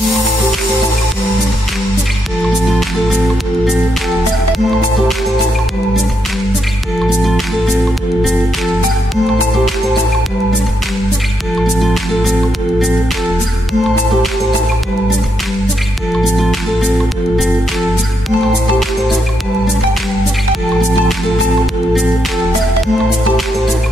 Música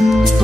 Thank